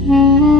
Mm-hmm.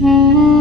Mm-hmm.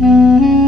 Mm-hmm.